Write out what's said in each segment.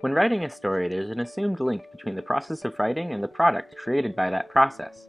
When writing a story, there's an assumed link between the process of writing and the product created by that process.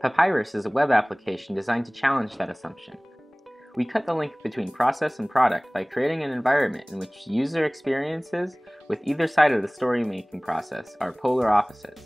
Papyrus is a web application designed to challenge that assumption. We cut the link between process and product by creating an environment in which user experiences with either side of the story making process are polar opposites.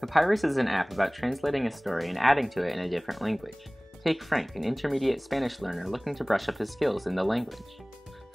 Papyrus is an app about translating a story and adding to it in a different language. Take Frank, an intermediate Spanish learner looking to brush up his skills in the language.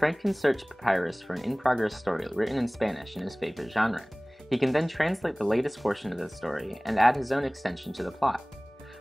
Frank can search Papyrus for an in-progress story written in Spanish in his favorite genre. He can then translate the latest portion of the story and add his own extension to the plot.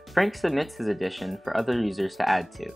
Frank submits his addition for other users to add to.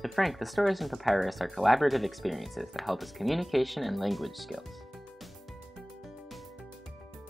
To Frank, the stories in Papyrus are collaborative experiences that help his communication and language skills.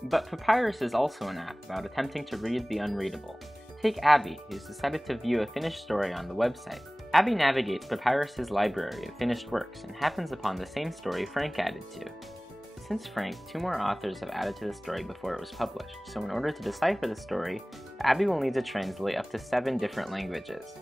But Papyrus is also an app about attempting to read the unreadable. Take Abby, who's decided to view a finished story on the website. Abby navigates Papyrus's library of finished works and happens upon the same story Frank added to. Since Frank, two more authors have added to the story before it was published, so in order to decipher the story, Abby will need to translate up to seven different languages.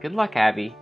Good luck, Abby!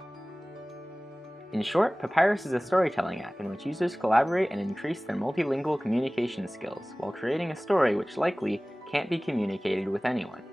In short, Papyrus is a storytelling app in which users collaborate and increase their multilingual communication skills while creating a story which likely can't be communicated with anyone.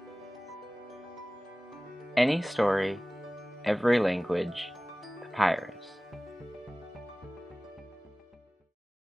Any story, every language, Papyrus.